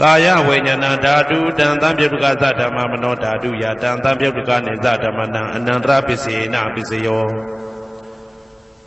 ကာယဝိညာဏဓာတုတံသံပြုတ်တကသဓမ္မမနောဓာတုယတံသံပြုတ်တကနိသဓမ္မနံအနန္တရပစ္စေနပစ္စယော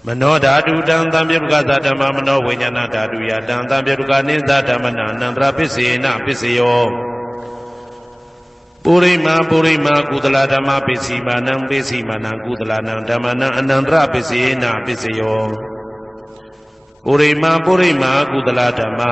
မနောဓာတုတံသံပြုတ်ကသဓမ္မမနောဝိညာဏဓာတုယတံသံပြုတ်ကနိသဓမ္မနာအနန္တရပစ္စေနပစ္စယောပုရိမာပုရိမာကုသလဓမ္မပစ္စည်းမာနံပစ္စည်းမာနံကုသလနံဓမ္မနံအနန္တရပစ္စေနပစ္စယောပုရိမာပုရိမာကုသလဓမ္မာ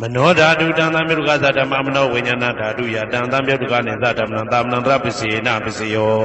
မနောဓာတုတံသံမြုကသဓမ္မမနောဝိညာဏဓာတုယတံသံမြုကနေသဓမ္မနံသာမဏံတရပစ္စေနပစ္စယော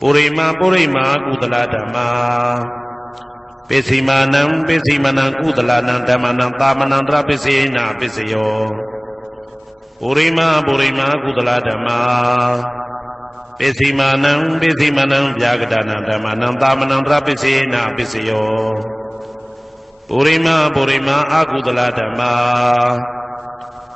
ပုရိမာပုရိမာကုသလဓမ္မာပိစိမာနံပိစိမနံကုသလနံဓမ္မနံသာမဏံတရပစ္စေနပစ္စယောပုရိမာပုရိမာကုသလဓမ္မာပိစိမာနံပိစိမနံဗျာကတနံဓမ္မနံသာမဏံတရပစ္စေနပစ္စယော ပုရိမပုရိမအာကုသလဓမ္မာ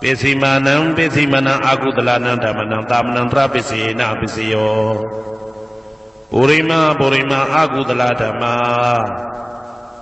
ပိစီမာနံပိစီမနံအာကုသလနံဓမ္မနံတာမနံတရပိစီနာပိစီယောပုရိမပုရိမအာကုသလဓမ္မာ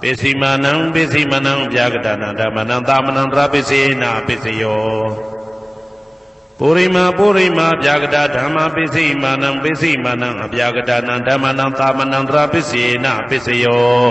ပိစီမာနံပိစီမနံဗျာကတနာဓမ္မနံတာမနံတရပိစီနာပိစီယောပုရိမပုရိမဗျာကတဓမ္မပိစီမာနံပိစီမာနံအဗျာကတနာဓမ္မနံတာမနံတရပိစီနာပိစီယော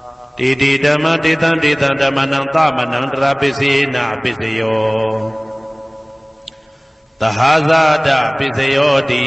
တေတိဓမ္မတေတံတေတံဓမ္မနံသမနံတရာပစ္စေနာပစ္စယောသဟာဇာတပစ္စယောတိ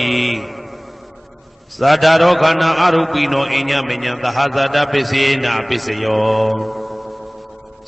ဇာတာရောခန္ဓာအရူပိနောအညမညံသဟာဇာတပစ္စေနာပစ္စယော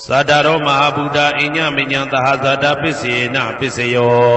ဇာတာရောမဟာဗုဒ္ဓအညမညံသဟာဇာတပစ္စေနာပစ္စယော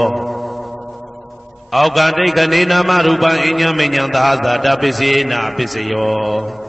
အောက်ကတိတ်ကနေနာမရူပံအညမညံသဟာဇာတပစ္စေနာပစ္စယော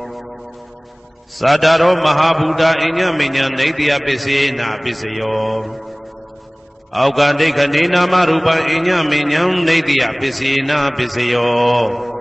သတ္တရောမဟာဗုဒ္ဓအညမညံနေတယပစ္စေနာပစ္စယောအောက်ကဒိဋ္ဌနေနာမရူပအညမညံနေတယပစ္စေနာပစ္စယော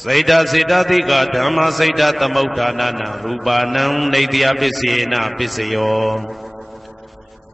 စေတစေတသိကဓမ္မစေတသမုဋ္ဌာနာနာရူပါနံနေတယပစ္စေနာပစ္စယော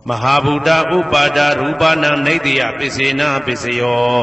မဟာဗုဒ္ဓဥပါဒရူပနံနေတယပစ္စေနာပစ္စယော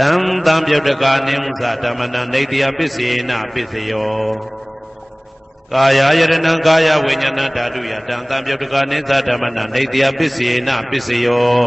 တံတံပြုတ်တကာနိသဓမ္မနံနေတယပစ္စေနပစ္စယောကာယယရဏံကာယဝိညာဏဓာတုယတံတံပြုတ်တကာနိသဓမ္မနံနေတယပစ္စေနပစ္စယော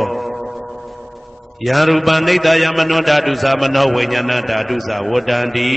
ယရူပနိတယမနောဓာတုသမနောဝိညာဏဓာတုသဝတ္တန္တိ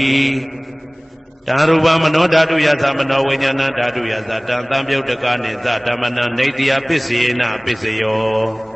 တံရူပမနောဓာတုယသမနောဝိညာဏဓာတုယသတံတံပြုတ်တကာနိသဓမ္မနံနေတယပစ္စေနပစ္စယော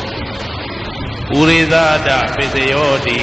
ဥရိသဒပစ္စယောတိ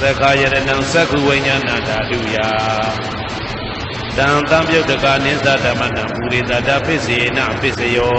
သက္ခာယရဏံသက္ခုဝိညာဏဓာတုယတံတံပြုတ်တကနိသဓမ္မနံဥရိသဒပစ္စေနပစ္စယော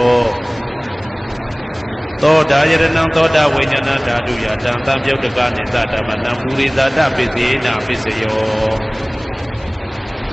သောတာယရဏံသောတာဝိညာဏဓာတုယတံတံပြုတ်တကနိသဓမ္မနံဥရိသဒပစ္စေနပစ္စယော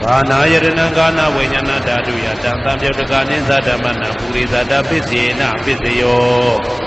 ကာနာယရဏံကာနာဝိညာဏဓာတုယတံတံပြုတ်တကနိသဓမ္မနံဥရိသဒပစ္စေနပစ္စယော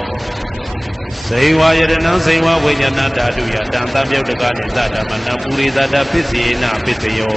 ဇိဝယရဏံဇိဝဝိညာဏဓာတုယတံတံပြုတ်တကနိသဓမ္မနံပုရိသတပစ္စေနပစ္စယော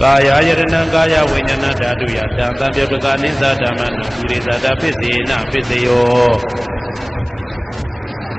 ကာယယရဏံကာယဝိညာဏဓာတုယတံတံပြုတ်တကနိသဓမ္မနံပုရိသတပစ္စေနပစ္စယော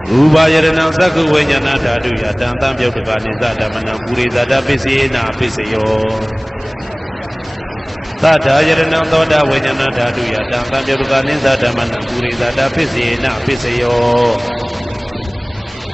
ရူပယရဏံသက္ကုဝိညာဏဓာတုယတံတံပြုတ်တကနိသဓမ္မနံပုရိသတပစ္စေနပစ္စယော သတ္တာယရဏံသောတာဝိညာဏဓာတုယတံသံပြုတ်ကနိသဓမ္မနံပုရိသတာပစ္စေနပစ္စယော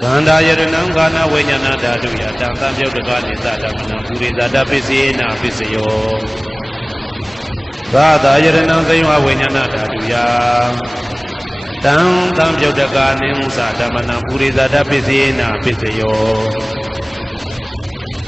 ကန္တာယရဏံကာနဝိညာဏဓာတုယတံသံပြုတ်ကနိသဓမ္မနံပုရိသတာပစ္စေနပစ္စယောကသာသာယရဏံသိဝဝိညာဏဓာတုယတံတံပြုတ်တကာနိဥ္စဓမ္မနံပုရိသတပစ္စေနပစ္စယော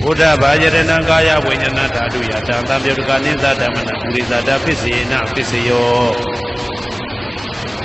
ဘုဒ္ဓဘာယရဏံကာယဝိညာဏဓာတုယတံတံပြုတ်တကာနိသဓမ္မနံပုရိသတပစ္စေနပစ္စယော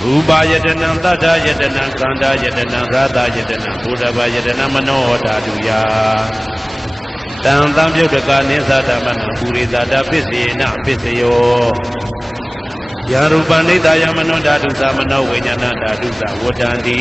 ရူပယတနံတတ္တယတနံခန္ဓာယတနံသာသယတနံဘုဒ္ဓဘာယတနံမနောဓာတုယတံတံပြုတ်တကာနိသဓမ္မနံပုရိသတပစ္စေနပစ္စယောယာရူပနိတယမနောဓာတုသမနောဝိညာဏဓာတုသဝတ္တံတိ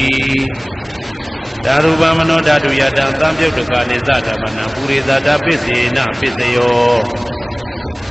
ဓာရူပမနောဓာတုယတံသံပြုတ်တကာနိသဓမ္မနံပုရိသတပစ္စေနပစ္စယော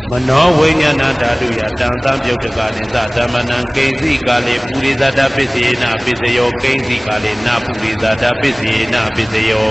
မနောဝိညာဏဓာတုယတံသံပြုတ်တကာနိသဓမ္မနံကိဉ္စီကာလေပုရိသတပစ္စေနပစ္စယောကိဉ္စီကာလေနပုရိသတပစ္စေနပစ္စယော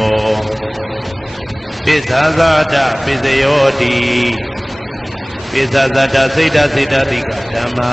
ပစ္ဆာဇာတပစ္စယောတိပိစ္ဆာဇာတစိတ်တစိတ်တတိကဓမ္မာ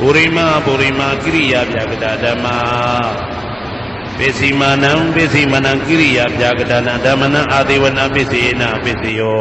ပုရိမာပုရိမာကိရိယာပြကတာဓမ္မာပစ္စည်းမနံပစ္စည်းမနံကိရိယာပြကတာနံဓမ္မနံအာဒေဝနာပစ္စေနပစ္စယော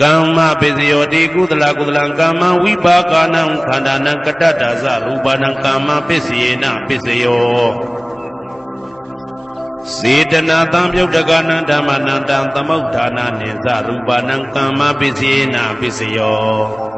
ကမ္မပစ္စယောတိကုသလကုသလံကမ္မဝိပါကနံခန္ဓာနံကတ္တတာဇရူပနံကမ္မပစ္စယေနပစ္စယောစေတနာတံပြုတ်တကနံဓမ္မနံတံသမုဋ္ဌာနာနိသရူပနံကမ္မပစ္စယေနပစ္စယော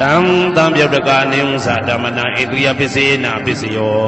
တံတံပြုတ်တကနိဥ္စဓမ္မနာဣန္ဒြိယပစ္စေနာပစ္စယော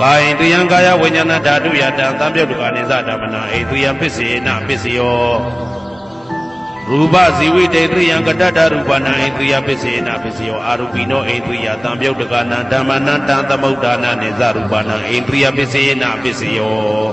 ကာယတယံကာယဝိညာဏဓာတုယတံတံပြုတ်တကနိသဓမ္မနာဣန္ဒြိယပစ္စေနာပစ္စယောရူပဇီဝိတေတယံကတ္တတရူပနာဣန္ဒြိယပစ္စေနာပစ္စယောအာရူပိနောဣန္ဒြိယတံပြုတ်တကနာဓမ္မနာတံသမုဋ္ဌာနာနိသရူပနာဣန္ဒြိယပစ္စေနာပစ္စယော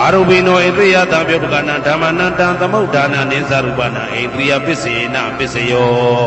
အာရုပိနောဣတိယတံပြုတ်တကနာဓမ္မနံတံသမုဋ္ဌာနာနိသရူပနာဣန္ဒြိယပစ္စေနပစ္စယော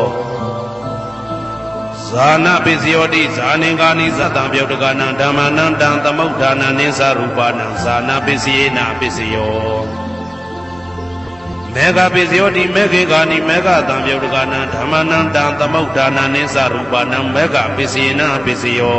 ဇာနာပစ္စယောတိဇာနေကာနိသတံပြုတ်တကနာဓမ္မနံတံသမုဋ္ဌာနာနိသရူပနာဇာနာပစ္စယေနပစ္စယောမေဃပစ္စယောတိမေခေကာနိမေဃတံပြုတ်တကနာဓမ္မနံတံသမုဋ္ဌာနာနိသရူပနာမေဃပစ္စယေနပစ္စယော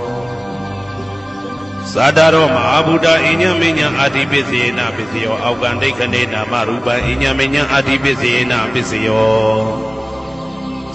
သာတာရောမဟာဗုဒ္ဓအိညမညအာတိပစ္စေနပစ္စယောအောက်ကံဒိဋ္ဌနေနာမရူပံအိညမညအာတိပစ္စေနပစ္စယော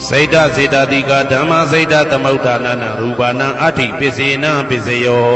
စိတ်တစေတတိကဓမ္မစိတ်တသမုဋ္ဌာနနာရူပနာအဋ္ဌိပစ္စေနပစ္စယော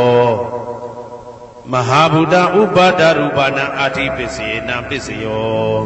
မဟာဗုဒ္ဓဥပါဒရူပနာအဋ္ဌိပစ္စေနပစ္စယော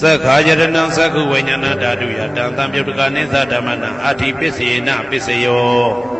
သက္ခာယရဏံသက္ခုဝိညာဏဓာတုယတံတံပြုတ်တကနိသဓမ္မနာအဋ္ဌိပစ္စေနပစ္စယော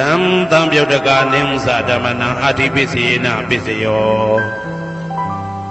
တံသံပြုတ်တကနိသဓမ္မနံအာတိပစ္စေနာပစ္စယော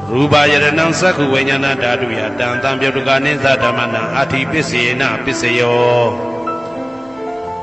ရူပယရဏံသက္ခုဝိညာဏဓာတုယတံသံပြုတ်တကနိသဓမ္မနံအာတိပစ္စေနာပစ္စယော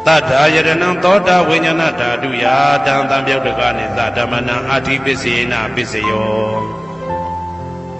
တတ္ထာယရဏံသောတာဝိညာဏဓာတုယတံသံပြုတ်တကနိသဓမ္မနံအာတိပစ္စေနာပစ္စယော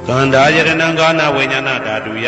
ကန္တာယရဏံကာနဝိညာဏဓာတုယ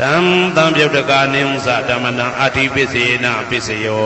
တံသံပြုတ်တကနိသဓမ္မနံအာတိပစ္စေနာပစ္စယော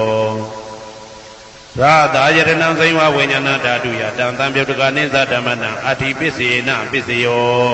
ရာသာယရဏံစိဝဝိညာဏဓာတုယတံသံပြုတ်တကနိသဓမ္မနံအာတိပစ္စေနာပစ္စယော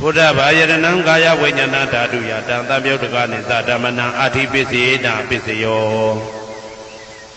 ဘုဒ္ဓဘာယရဏံကာယဝိညာဏဓာတုယတံသံပြုတ်တကနိသဓမ္မနံအာတိပစ္စေနာပစ္စယော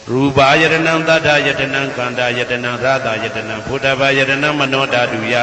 ရူပါယရဏံတတ္ထယတနံခန္ဓာယတနံရာသယတနံဘုဒ္ဓဘာယရဏံမနောဓာတုယ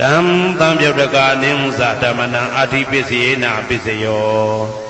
တံသံပြုတ်တကနိသဓမ္မနံအာတိပစ္စေနာပစ္စယော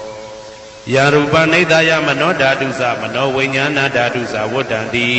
ယာရူပနိဒာယမနောဓာတုသမနောဝိညာဏဓာတုသဝတ္တံတိ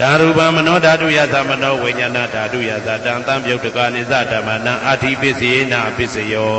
ဓာရူပမနောဓာတုယသမနောဝိညာဏဓာတုယသတံသံပြုတ်တကနိသဓမ္မနံအာတိပစ္စေနာပစ္စယော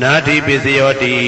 နာတိပစ္စယောတိ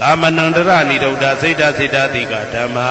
သာမဏံတရဏိဒုဒ္ဓစိတ်တစိတ်တတိကဓမ္မာ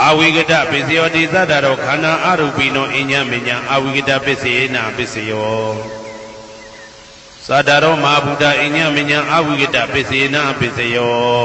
အာဝိကတပစ္စယောတိသတ္တရောခန္ဓာအရူပိနောအညမညာအာဝိကတပစ္စေနာပစ္စယောသတ္တရောမဟာဗုဒ္ဓအညမညာအာဝိကတပစ္စေနာပစ္စယော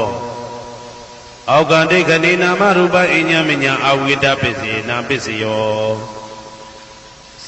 အောက်ကံဒိဋ္ဌိနာမရူပအညမညာအာဝိကတပစ္စေနာပစ္စယော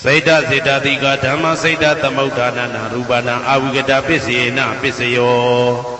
စိတ်တစေတတိကဓမ္မစိတ်တသမုဋ္ဌာနနာရူပနာအာဝိကတပစ္စေနာပစ္စယော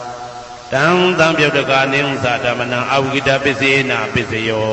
တံသံပြုတ်တကနိဥ္စဓမ္မနံအဝိကတပစ္စေနာပစ္စယော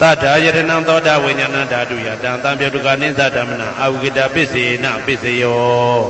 တတ္ထာယတနံသောတာဝိညာဏဓာတုယတံသံပြုတ်တကနိသဓမ္မနံအဝိကတပစ္စေနာပစ္စယော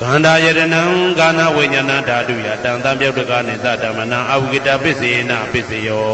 ခန္ဓာယတနံကာနဝိညာဏဓာတုယတံသံပြုတ်တကနိသဓမ္မနံအဝိကတပစ္စေနာပစ္စယော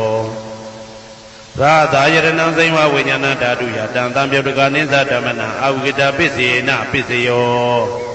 ရာသာယတနံစိမ္ဝဝိညာဏဓာတုယတံသံပြုတ်တကနိသဓမ္မနံအဝိကတပစ္စေနာပစ္စယော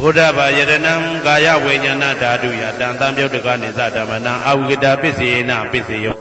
ဘုဒ္ဓဘာယရဏံကာယဝိညာဏဓာတုယတံတံပြုတ်တကနိသဓမ္မနံအာဝိကတပစ္စေနပစ္စယော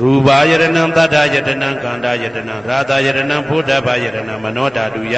ရူပါယရဏံတတ္ထယတနံကန္တာယတနံရာသယရဏံဘုဒ္ဓဘာယရဏံမနောဓာတုယ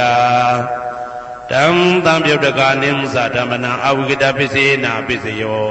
တံတံပြုတ်တကနိသဓမ္မနံအာဝိကတပစ္စေနပစ္စယော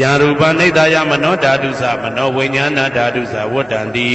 ယံရူပနိဒာယမနောဓာတုသမနောဝိညာဏဓာတုသဝတ္တံတိ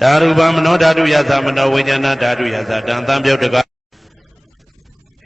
ဓာရူပမနောဓာတုယသမနောဝိညာဏဓာတုယသတံတံပြုတ်တက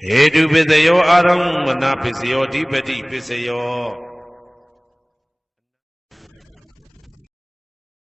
ဟေတုပစ္စယောအာရမဏပစ္စယောဓိပတိပစ္စယော